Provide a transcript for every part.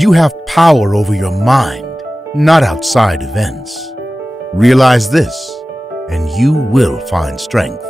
You have power over your mind, not outside events. Realize this, and you will find strength.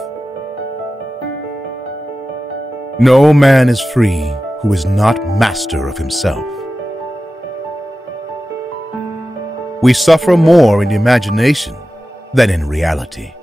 No man is free who is not master of himself. We suffer more in imagination than in reality.